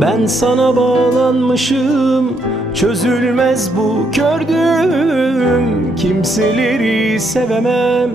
Ben sana bağlanmışım Çözülmez bu kördüm Kimseleri sevemem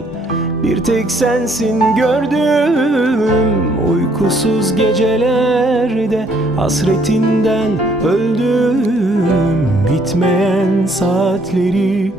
Bir tek sensin gördüm. Uykusuz gecelerde Hasretinden öldüm. Bitmeyen saatleri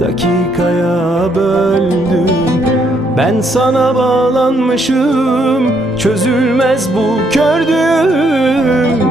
Dakikaya böldüm. Ben sana bağlanmışım Çözülmez bu kördüm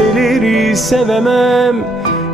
Kimseleri sevemem.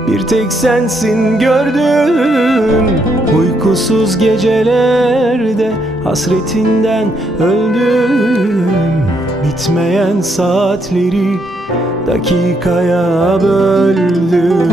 Bir tek sensin gördüm. Uykusuz gecelerde Hasretinden öldüm. Bitmeyen saatleri Dakikaya böldüm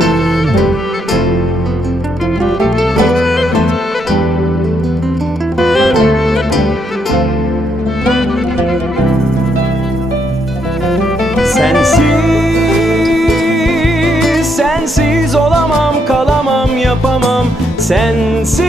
Sensiz,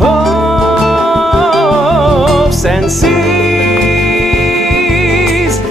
of sensiz.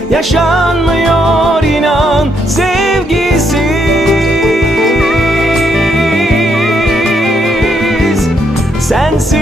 Yaşanmıyor inan sevgisiz Sensiz,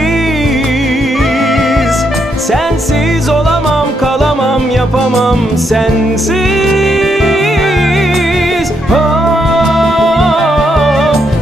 sensiz olamam, kalamam, yapamam sensiz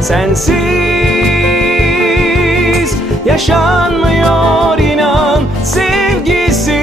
Sensiz yaşanmıyor inan sevgisiz.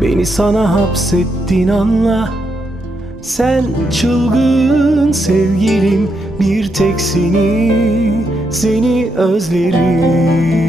Beni sana hapsettin anla sen çılgın sevgilim bir tek seni seni özlerim.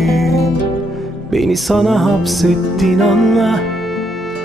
Beni sana hapsettin anla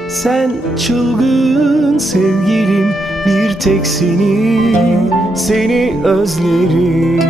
Sen çılgın sevgilim bir tek seni seni özlerim.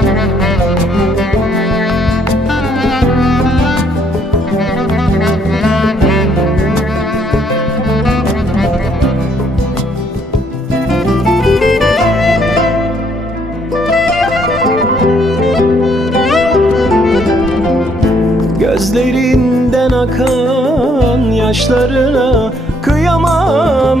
Gözlerinden akan yaşlarına kıyamam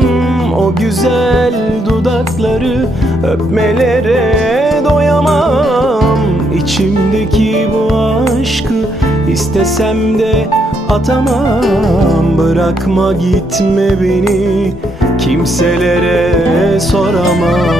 O güzel dudakları öpmelere doyamam. İçimdeki bu aşkı istesem de atamam. Bırakma gitme beni kimselere soramam.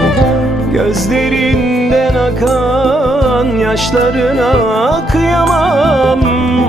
Gözlerinden akan yaşlarına kıyamam.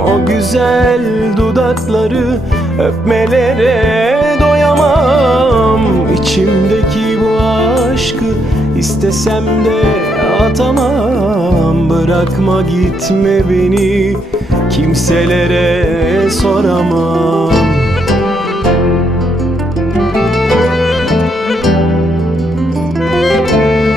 O güzel dudakları öpmelere doyamam. İçimdeki bu aşkı istesem de atamam. Bırakma gitme beni kimselere soramam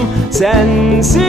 yapamam Sensiz,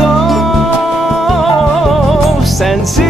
of sensiz.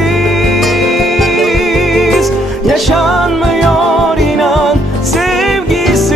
Yaşanmıyor inan sevgisiz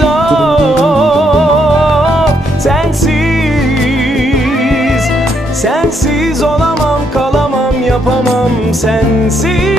Of sensiz. Sensiz olamam, kalamam, yapamam sensiz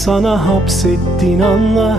sana hapsettin anla.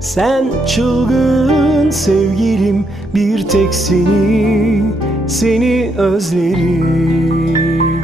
Sen çılgın sevgilim bir tek seni seni özlerim.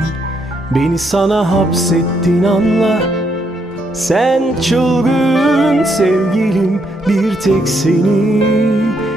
Beni sana hapsettin anla. Sen çılgın sevgilim Bir tek seni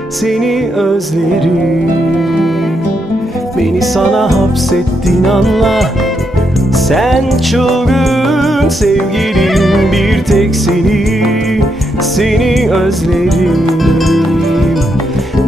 Seni özlerim. Beni sana hapsettin anla. Sen çılgın sevgilim Bir tek seni Seni özlerim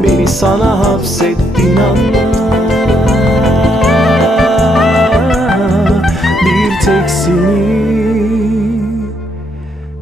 Beni sana hapsettin anla Bir tek seni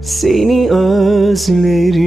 Seni özlerim